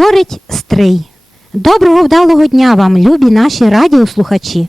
Говорить Стрий. Доброго вдалого дня вам, любі наші радіослухачі.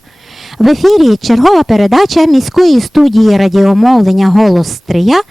В ефірі чергова передача міської студії радіомовлення Голос Стрия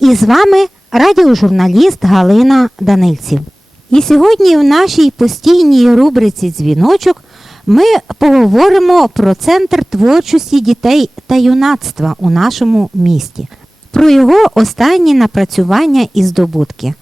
і з вами радіожурналіст Галина Данильців. І сьогодні в нашій постійній рубриці Дзвіночок ми поговоримо про центр творчості дітей та юнацтва у нашому місті, про його останні напрацювання і здобутки.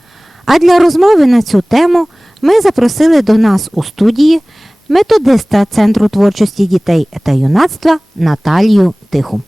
А для розмови на цю тему ми запросили до нас у студії методиста Центру творчості дітей та юнацтва Наталію Тиху.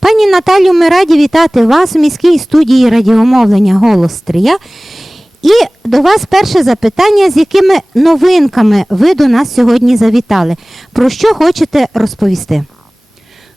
Пані Наталю, ми раді вітати вас в міській студії радіомовлення Голос Стрия. І до вас перше запитання, з якими новинками ви до нас сьогодні завітали. Про що хочете розповісти?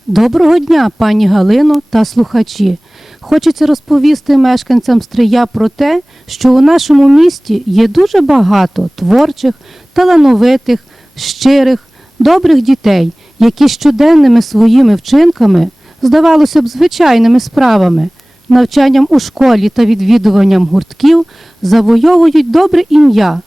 Доброго дня, пані Галино та слухачі. Хочеться розповісти мешканцям Стрия про те, що у нашому місті є дуже багато творчих, талановитих, щирих, добрих дітей, які щоденними своїми вчинками, здавалося б, звичайними справами, навчанням у школі та відвідуванням гуртків завойовують добре ім'я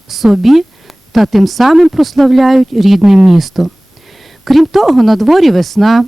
собі та тим самим прославляють рідне місто. Крім того, на дворі весна.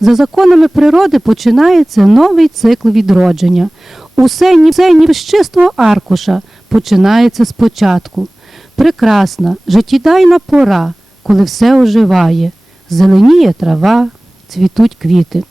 За законами природи починається новий цикл відродження. Усе ніби з чистого аркуша починається спочатку. Прекрасна, життєдайна пора, коли все оживає, зеленіє трава, цвітуть квіти.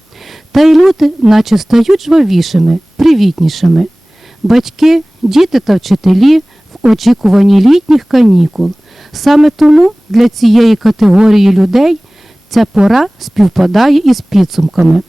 Та й люди, наче стають жвавішими, привітнішими. Батьки, діти та вчителі в очікуванні літніх канікул. Саме тому для цієї категорії людей ця пора співпадає із підсумками,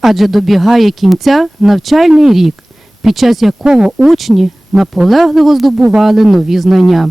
адже добігає кінця навчальний рік, під час якого учні наполегливо здобували нові знання.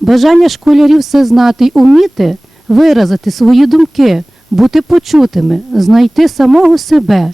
Бажання школярів все знати й уміти, виразити свої думки, бути почутими, знайти самого себе.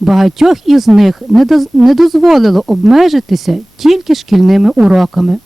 Багатьох із них не дозволило обмежитися тільки шкільними уроками.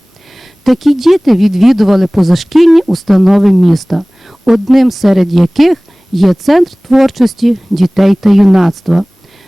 Такі діти відвідували позашкільні установи міста, одним серед яких є центр творчості дітей та юнацтва,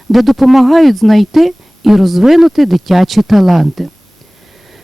де допомагають знайти і розвинути дитячі таланти.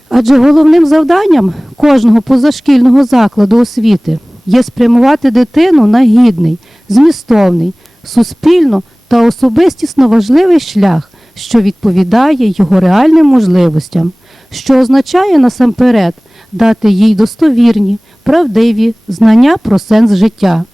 Адже головним завданням кожного позашкільного закладу освіти є спрямувати дитину на гідний, змістовний, суспільно та особистісно важливий шлях, що відповідає його реальним можливостям, що означає насамперед дати їй достовірні, правдиві знання про сенс життя,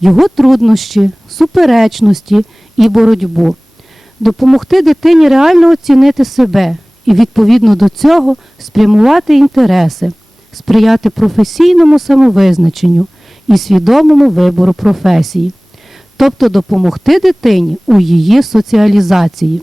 його труднощі, суперечності і боротьбу, допомогти дитині реально оцінити себе і відповідно до цього спрямувати інтереси, сприяти професійному самовизначенню і свідомому вибору професії, тобто допомогти дитині у її соціалізації.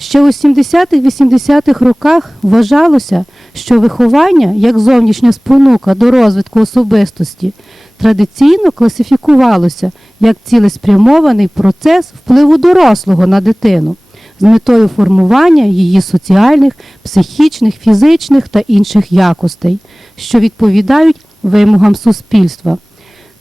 Ще у 70-80-х роках вважалося, що виховання як зовнішня спонука до розвитку особистості традиційно класифікувалося як цілеспрямований процес впливу дорослого на дитину з метою формування її соціальних, психічних, фізичних та інших якостей, що відповідають вимогам суспільства.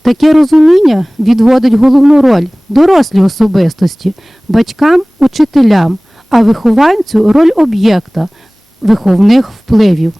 Таке розуміння відводить головну роль дорослій особистості, батькам, учителям, а вихованцю роль об'єкта виховних впливів.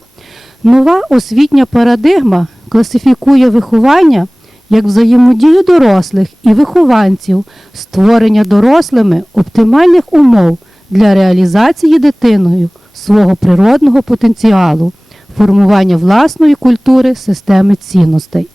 Нова освітня парадигма класифікує виховання як взаємодію дорослих і вихованців, створення дорослими оптимальних умов для реалізації дитиною свого природного потенціалу, формування власної культури системи цінностей.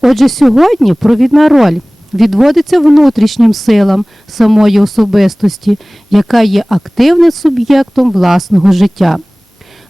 Отже, сьогодні провідна роль відводиться внутрішнім силам самої особистості, яка є активним суб'єктом власного життя.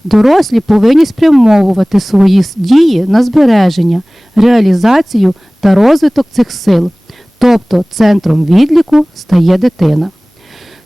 Дорослі повинні спрямовувати свої дії на збереження, реалізацію та розвиток цих сил, тобто центром відліку стає дитина.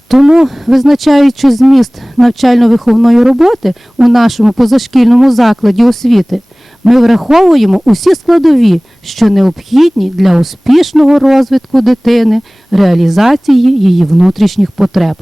Тому, визначаючи зміст навчально-виховної роботи у нашому позашкільному закладі освіти, ми враховуємо усі складові, що необхідні для успішного розвитку дитини, реалізації її внутрішніх потреб.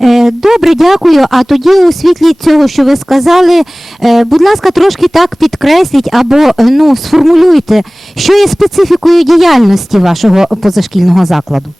Е, Добре, дякую. А тоді у світлі цього, що ви сказали, е, будь ласка, трошки так підкресліть або е, ну, сформулюйте, що є специфікою діяльності вашого позашкільного закладу.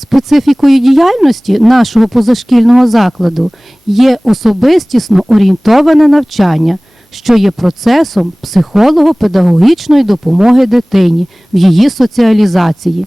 Специфікою діяльності нашого позашкільного закладу є особистісно орієнтоване навчання, що є процесом психолого-педагогічної допомоги дитині в її соціалізації.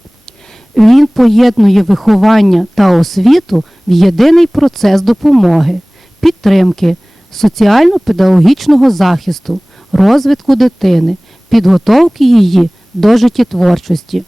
Він поєднує виховання та освіту в єдиний процес допомоги, підтримки, соціально-педагогічного захисту, розвитку дитини, підготовки її до життєтворчості.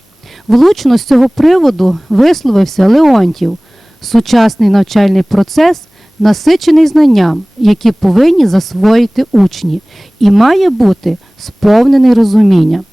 Влучно з цього приводу висловився Леонтів. Сучасний навчальний процес насичений знанням, які повинні засвоїти учні, і має бути сповнений розуміння.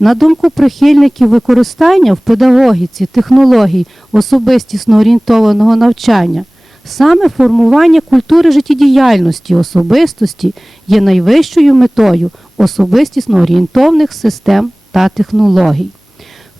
На думку прихильників використання в педагогіці технологій особистісно орієнтованого навчання, саме формування культури життєдіяльності особистості є найвищою метою особистісно орієнтовних систем та технологій.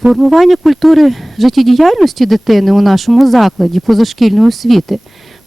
Формування культури життєдіяльності дитини у нашому закладі позашкільної освіти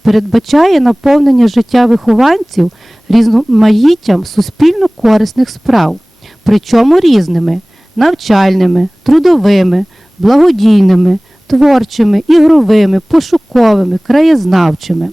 передбачає наповнення життя вихованців різноманіттям суспільно корисних справ, причому різними навчальними, трудовими, благодійними, творчими, ігровими, пошуковими, краєзнавчими.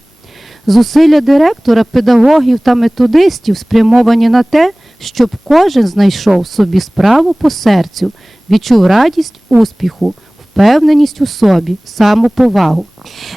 Зусилля директора, педагогів та методистів спрямовані на те, щоб кожен знайшов собі справу по серцю, відчув радість успіху, впевненість у собі, самоповагу.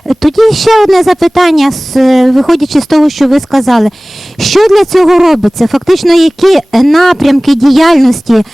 Е, Тоді ще одне запитання, е, виходячи з того, що ви сказали. Що для цього робиться? Фактично, які напрямки діяльності е,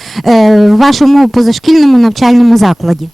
в вашому позашкільному навчальному закладі?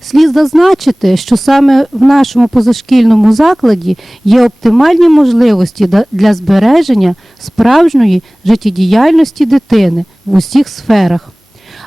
Слід зазначити, що саме в нашому позашкільному закладі є оптимальні можливості для збереження справжньої життєдіяльності дитини в усіх сферах.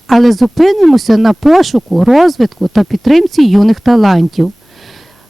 Але зупинимося на пошуку, розвитку та підтримці юних талантів,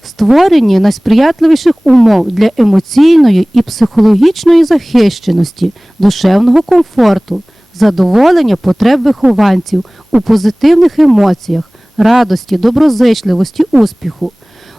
створенні найсприятливіших умов для емоційної і психологічної захищеності, душевного комфорту, задоволення потреб вихованців у позитивних емоціях, радості, доброзичливості, успіху,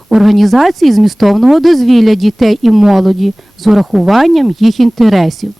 організації змістовного дозвілля дітей і молоді з урахуванням їх інтересів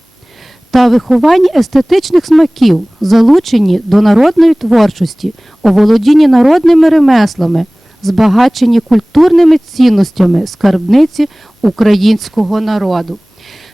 та вихованні естетичних смаків, залучені до народної творчості, оволодінні народними ремеслами, збагачені культурними цінностями скарбниці українського народу.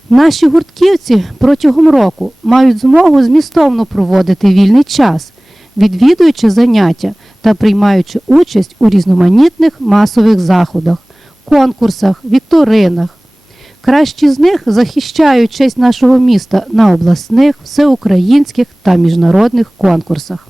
Наші гуртківці протягом року мають змогу змістовно проводити вільний час, відвідуючи заняття та приймаючи участь у різноманітних масових заходах, конкурсах, вікторинах. Кращі з них захищають честь нашого міста на обласних, всеукраїнських та міжнародних конкурсах.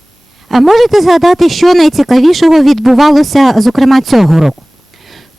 А можете згадати, що найцікавішого відбувалося, зокрема, цього року?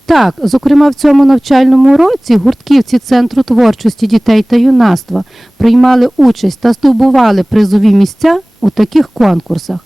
Так, зокрема, в цьому навчальному році гуртківці Центру творчості дітей та юнацтва приймали участь та здобували призові місця у таких конкурсах.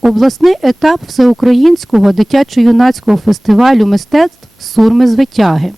Обласний етап всеукраїнського дитячо-юнацького фестивалю мистецтв Сурми з витяги.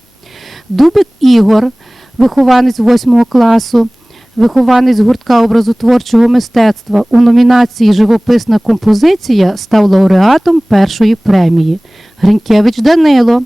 Дубик Ігор, вихованець 8 класу, вихованець гуртка образотворчого мистецтва у номінації Живописна композиція став лауреатом першої премії. Гринькевич Данило,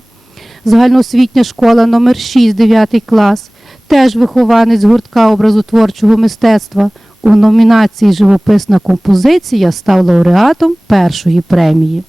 загальноосвітня школа номер 6 9 клас, теж вихованець гуртка образотворчого мистецтва у номінації Живописна композиція став лауреатом першої премії.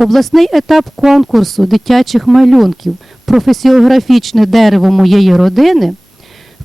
Обласний етап конкурсу дитячих малюнків Професіографічне дерево моєї родини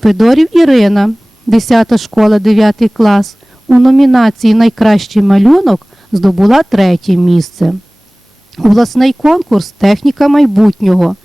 Федорів Ірина, 10 школа, 9 клас, у номінації Найкращий малюнок здобула третє місце. Обласний конкурс Техніка майбутнього.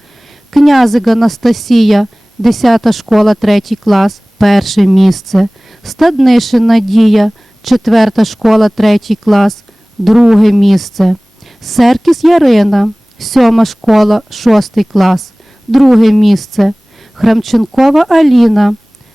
Князик Анастасія, 10 школа, 3 клас, перше місце. Стаднишин Надія, 4 школа, 3 клас, друге місце. Серкіс Ярина, 7 школа, 6 клас, друге місце. Храмченкова Аліна,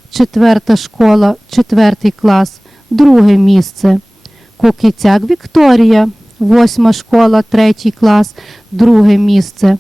4 школа, 4 клас, друге місце. Кукіцяк Вікторія, 8 школа, 3 клас, друге місце.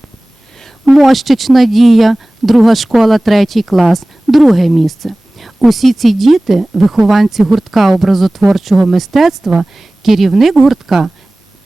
Мощич Надія, друга школа, 3 клас, друге місце. Усі ці діти, вихованці гуртка образотворчого мистецтва, керівник гуртка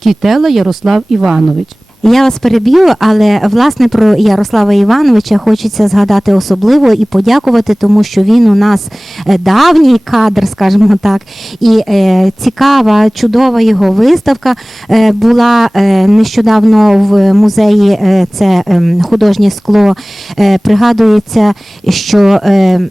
Кітела Ярослав Іванович. Я вас переб'ю, але власне про Ярослава Івановича хочеться згадати особливо і подякувати, тому що він у нас е, давній кадр, скажімо так, і е, цікава, чудова його виставка е, була е, нещодавно в музеї. Е, це е, художнє скло. Е, пригадується, що е,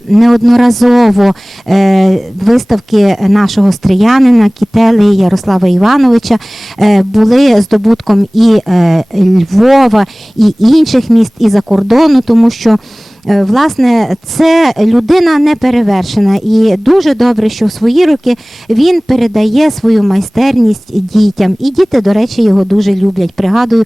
неодноразово е, виставки нашого стріянина Кітели Ярослава Івановича е, були здобутком і е, Львова, і інших міст, і за кордону, тому що. е, Власне, це людина неперевершена, і дуже добре, що в свої роки він передає свою майстерність дітям. І діти, до речі, його дуже люблять. Пригадую,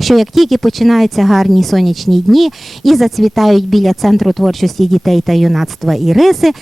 що як тільки починаються гарні сонячні дні і зацвітають біля центру творчості дітей та юнацтва Іриси,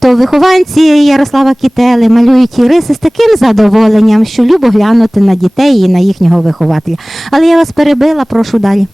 то вихованці Ярослава Кітели малюють іриси з таким задоволенням, що любо глянути на дітей і на їхнього вихователя. Але я вас перебила, прошу далі.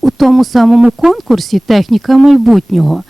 У тому самому конкурсі Техніка майбутнього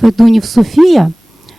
Федунів Софія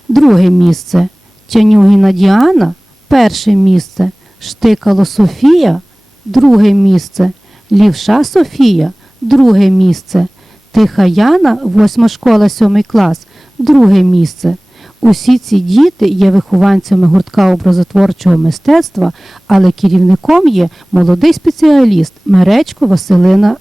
друге місце, Тянюгіна Діана перше місце, Штикало Софія друге місце, Лівша Софія друге місце, Тиха Яна, восьма школа, сьомий клас, друге місце. Усі ці діти є вихованцями гуртка образотворчого мистецтва, але керівником є молодий спеціаліст Меречко Василина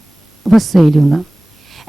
Васильівна.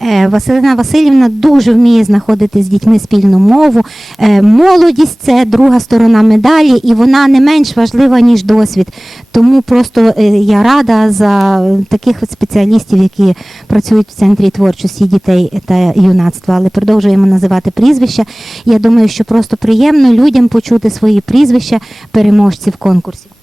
Е, Василина Васильівна дуже вміє знаходити з дітьми спільну мову. Е, Молодість це друга сторона медалі, і вона не менш важлива, ніж досвід. Тому просто е, я рада за таких спеціалістів, які працюють в центрі творчості дітей та юнацтва. Але продовжуємо називати прізвища. Я думаю, що просто приємно людям почути свої прізвища переможців конкурсів.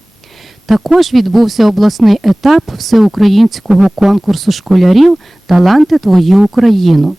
Також відбувся обласний етап всеукраїнського конкурсу школярів Таланти Твої Україну.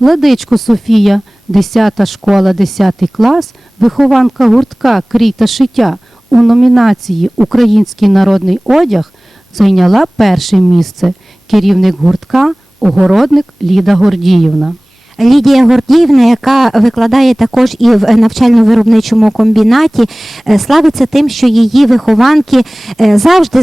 Ладичко Софія, 10 школа, 10 клас, вихованка гуртка Крій та шиття у номінації Український народний одяг зайняла перше місце. Керівник гуртка огородник Ліда Гордіївна. Лідія Гордіївна, яка викладає також і в навчально-виробничому комбінаті, е, славиться тим, що її вихованки е, завжди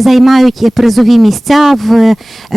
займають призові місця в е,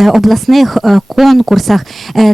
обласних конкурсах.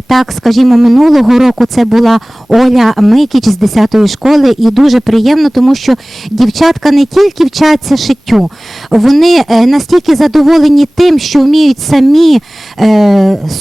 Так, скажімо, минулого року це була Оля Микіч з 10-ї школи, і дуже приємно, тому що дівчатка не тільки вчаться шиттю, вони настільки задоволені тим, що вміють самі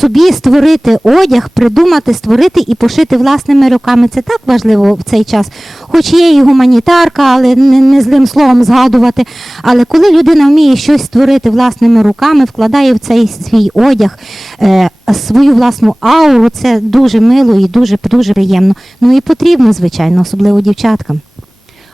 собі створити одяг, придумати, створити і пошити власними руками. Це так важливо в цей час. Хоч є і гуманітарка, але не, не злим словом згадувати. Але коли людина вміє щось створити власними руками, вкладає в цей свій одяг е, свою власну ауру, це дуже мило і дуже дуже приємно. Ну і потрібно, звичайно, особливо дівчаткам.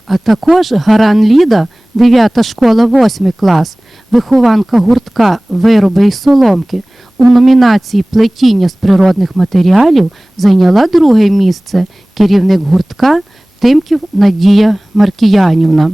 А також Гаран Ліда, 9 школа, 8 клас, вихованка гуртка Вироби із соломки у номінації Плетіння з природних матеріалів зайняла друге місце. Керівник гуртка Тимків Надія Маркіянівна.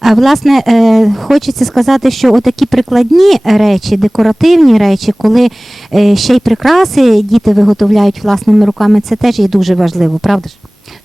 А власне, е, хочеться сказати, що отакі прикладні речі, декоративні речі, коли е, ще й прикраси діти виготовляють власними руками, це теж є дуже важливо, правда ж?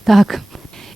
Так.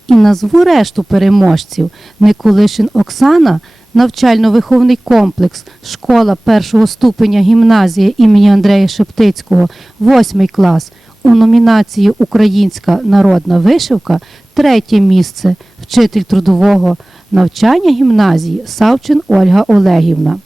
І назву решту переможців Николишин Оксана, навчально-виховний комплекс, школа першого ступеня гімназія імені Андрея Шептицького, 8 клас. У номінації Українська народна вишивка третє місце, вчитель трудового навчання гімназії Савчин Ольга Олегівна.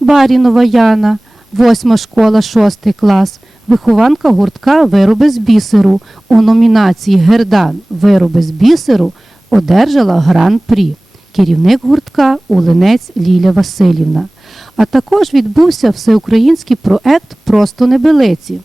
Барінова Яна, восьма школа, шостий клас, вихованка гуртка Вироби з бісеру у номінації Гердан Вироби з бісеру одержала гран-прі. Керівник гуртка Улинець Ліля Васильівна. А також відбувся всеукраїнський проект Просто небелиці.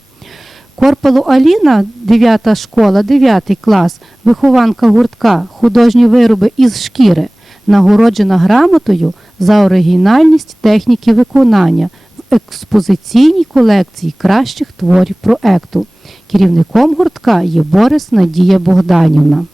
Корпело Аліна, 9 школа, 9 клас, вихованка гуртка художні вироби із шкіри, нагороджена грамотою за оригінальність техніки виконання експозиційній колекції кращих творів проекту. Керівником гуртка є Борис Надія Богданівна.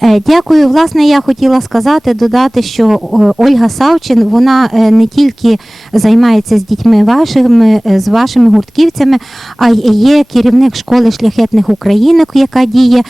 Е, Дякую. Власне, я хотіла сказати, додати, що е, Ольга Савчин вона е, не тільки займається з дітьми вашими, з вашими гуртківцями, а й є керівник школи шляхетних українок, яка діє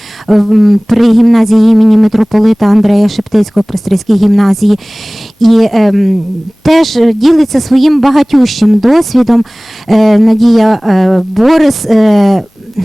при гімназії імені митрополита Андрея Шептицького при Стрийській гімназії. І ем, теж ділиться своїм багатющим досвідом. Надія Борис.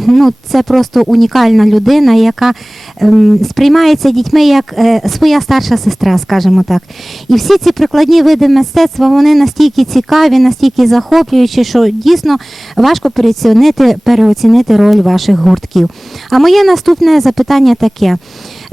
Ну, це просто унікальна людина, яка ем, сприймається дітьми як е, своя старша сестра, скажімо так. І всі ці прикладні види мистецтва вони настільки цікаві, настільки захоплюючі, що дійсно важко переоцінити, переоцінити роль ваших гуртків. А моє наступне запитання таке.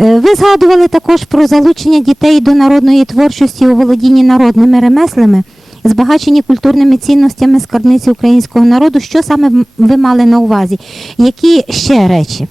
Е, Ви згадували також про залучення дітей до народної творчості у володінні народними ремеслами, збагачені культурними цінностями скарбниці українського народу. Що саме ви мали на увазі? Які ще речі?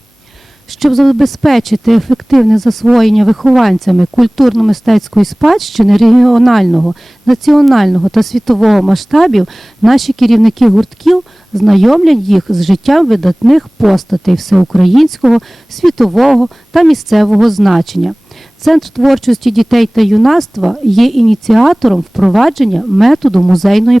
Щоб забезпечити ефективне засвоєння вихованцями культурно-мистецької спадщини регіонального, національного та світового масштабів, наші керівники гуртків знайомлять їх з життям видатних постатей всеукраїнського, світового та місцевого значення. Центр творчості дітей та юнацтва є ініціатором впровадження методу музейної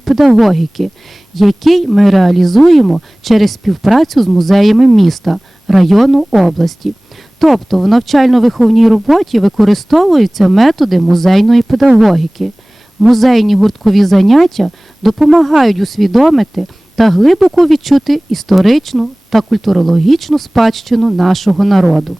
педагогіки, який ми реалізуємо через співпрацю з музеями міста, району області. Тобто в навчально-виховній роботі використовуються методи музейної педагогіки. Музейні гурткові заняття допомагають усвідомити та глибоко відчути історичну та культурологічну спадщину нашого народу.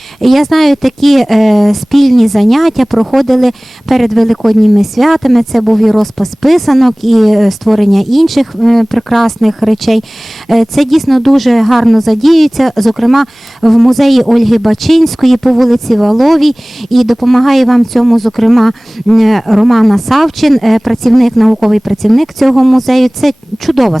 Я знаю, такі е, спільні заняття проходили перед великодніми святами. Це був і розпис писанок, і е, створення інших е, прекрасних речей. Е, це дійсно дуже гарно задіюється, зокрема в музеї Ольги Бачинської по вулиці Валовій. І допомагає вам цьому, зокрема, е, Романа Савчин, е, працівник, науковий працівник цього музею. Це чудова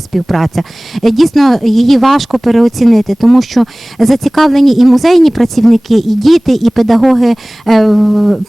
співпраця. Е, Дійсно, її важко переоцінити, тому що зацікавлені і музейні працівники, і діти, і педагоги, е,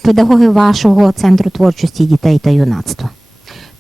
педагоги вашого центру творчості дітей та юнацтва.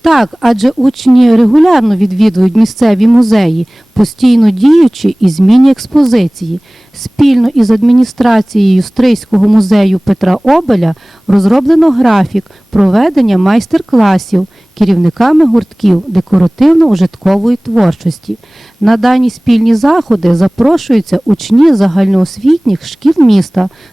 Так, адже учні регулярно відвідують місцеві музеї, постійно діючи і змінні експозиції. Спільно із адміністрацією Стрийського музею Петра Обеля розроблено графік проведення майстер-класів керівниками гуртків декоративно-ужиткової творчості. На дані спільні заходи запрошуються учні загальноосвітніх шкіл міста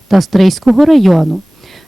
та Стрийського району.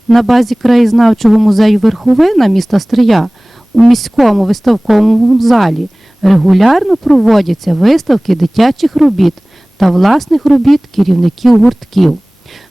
На базі краєзнавчого музею Верховина міста Стрия у міському виставковому залі регулярно проводяться виставки дитячих робіт та власних робіт керівників гуртків.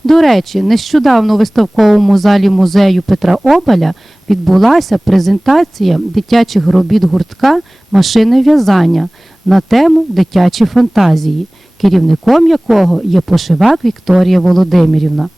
До речі, нещодавно у виставковому залі музею Петра Обаля відбулася презентація дитячих робіт гуртка машини в'язання на тему дитячі фантазії, керівником якого є пошивак Вікторія Володимирівна.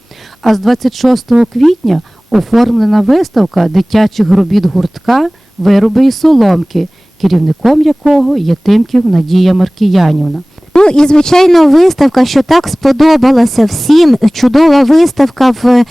А з 26 квітня оформлена виставка дитячих робіт гуртка Вироби і соломки, керівником якого є Тимків Надія Маркіянівна. Ну і звичайно, виставка, що так сподобалася всім. Чудова виставка в е,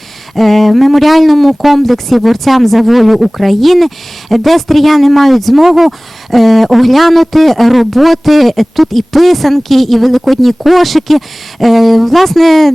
меморіальному комплексі борцям за волю України, де стріяни мають змогу е, оглянути роботи. Тут і писанки, і великодні кошики. Е, власне,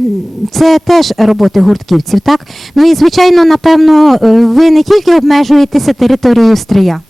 це теж роботи гуртківців. Так? Ну і звичайно, напевно, ви не тільки обмежуєтеся територією стрия.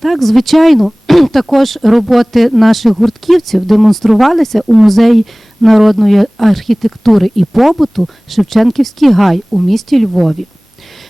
Так, звичайно, також роботи наших гуртківців демонструвалися у музеї народної архітектури і побуту Шевченківський гай у місті Львові.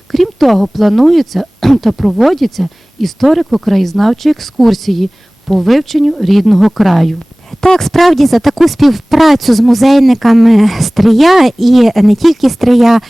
Крім того, плануються та проводяться історико-краєзнавчі екскурсії по вивченню рідного краю. Так, справді за таку співпрацю з музейниками Стрия і не тільки Стрия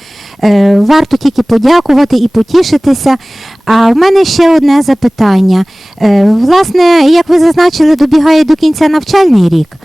е, варто тільки подякувати і потішитися. А в мене ще одне запитання. Е, Власне, як ви зазначили, добігає до кінця навчальний рік.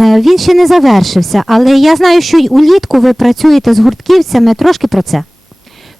Е, Він ще не завершився, але я знаю, що й улітку ви працюєте з гуртківцями. Трошки про це.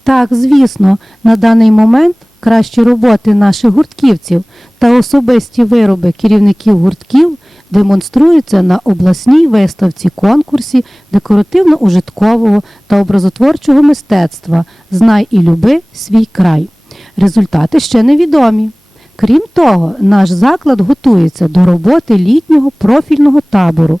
Так, звісно, на даний момент кращі роботи наших гуртківців та особисті вироби керівників гуртків демонструються на обласній виставці конкурсі декоративно-ужиткового та образотворчого мистецтва Знай і люби свій край. Результати ще невідомі. Крім того, наш заклад готується до роботи літнього профільного табору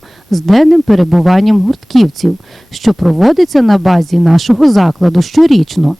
з денним перебуванням гуртківців, що проводиться на базі нашого закладу щорічно.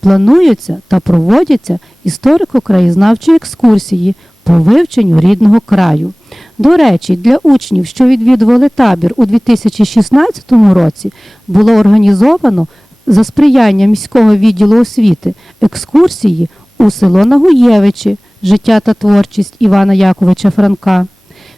Плануються та проводяться історико-краєзнавчі екскурсії по вивченню рідного краю. До речі, для учнів, що відвідували табір у 2016 році, було організовано за сприяння міського відділу освіти екскурсії у село Нагуєвичі, життя та творчість Івана Яковича Франка,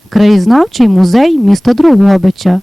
краєзнавчий музей міста Дрогобича,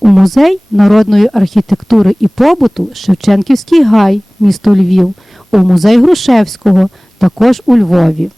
у музей народної архітектури і побуту Шевченківський гай, місто Львів, у музей Грушевського, також у Львові.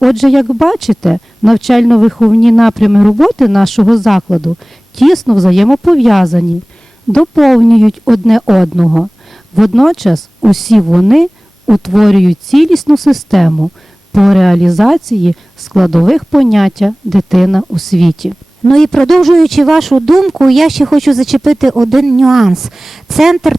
Отже, як бачите, навчально-виховні напрями роботи нашого закладу тісно взаємопов'язані, доповнюють одне одного. Водночас усі вони утворюють цілісну систему по реалізації складових поняття дитина у світі. Ну і продовжуючи вашу думку, я ще хочу зачепити один нюанс. Центр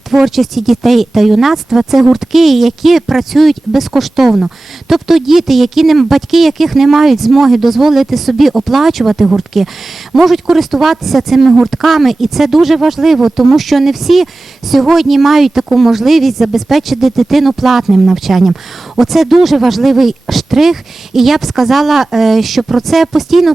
творчості дітей та юнацтва це гуртки, які працюють безкоштовно. Тобто діти, які не батьки, яких не мають змоги дозволити собі оплачувати гуртки, можуть користуватися цими гуртками, і це дуже важливо, тому що не всі сьогодні мають таку можливість забезпечити дитину платним навчанням. Оце дуже важливий штрих, і я б сказала, е, що про це постійно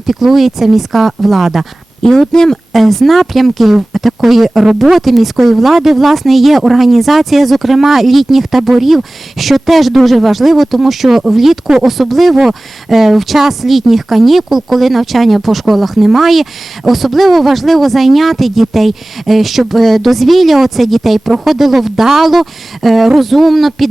піклується міська влада. abençoada. І одним е, з напрямків такої роботи міської влади, власне, є організація, зокрема, літніх таборів, що теж дуже важливо, тому що влітку, особливо е, в час літніх канікул, коли навчання по школах немає, особливо важливо зайняти дітей, е, щоб дозвілля оце дітей проходило вдало, розумно, під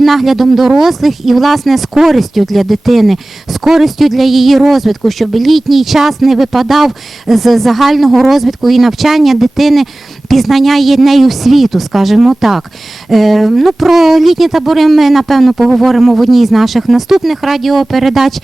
наглядом дорослих і, власне, з користю для дитини, з користю для її розвитку, щоб літній час не випадав з загального розвитку і навчання дитини, пізнання є нею світу, скажімо так. Е, ну, про літні табори ми, напевно, поговоримо в одній з наших наступних радіопередач.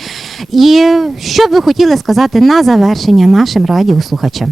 І що б ви хотіли сказати на завершення нашим радіослухачам?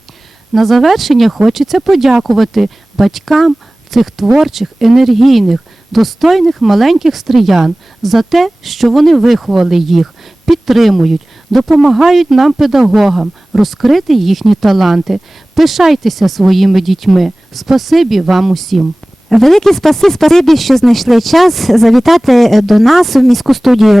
На завершення хочеться подякувати батькам цих творчих, енергійних, достойних маленьких стріян за те, що вони виховали їх, підтримують, допомагають нам, педагогам, розкрити їхні таланти. Пишайтеся своїми дітьми. Спасибі вам усім. Велике спаси, спасибі, що знайшли час завітати до нас у міську студію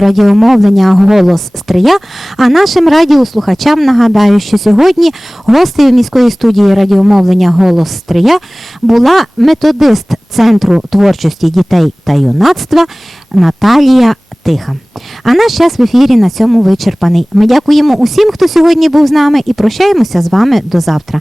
радіомовлення Голос Стрия. А нашим радіослухачам нагадаю, що сьогодні гостею міської студії радіомовлення Голос Стрия була методист Центру творчості дітей та юнацтва Наталія Тиха. А наш час в ефірі на цьому вичерпаний. Ми дякуємо усім, хто сьогодні був з нами, і прощаємося з вами до завтра.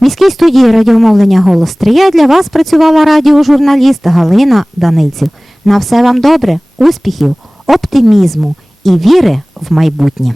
В міській студії радіомовлення Голос Стрия для вас працювала радіожурналіст Галина Данильців. На все вам добре, успіхів, оптимізму і віри в майбутнє.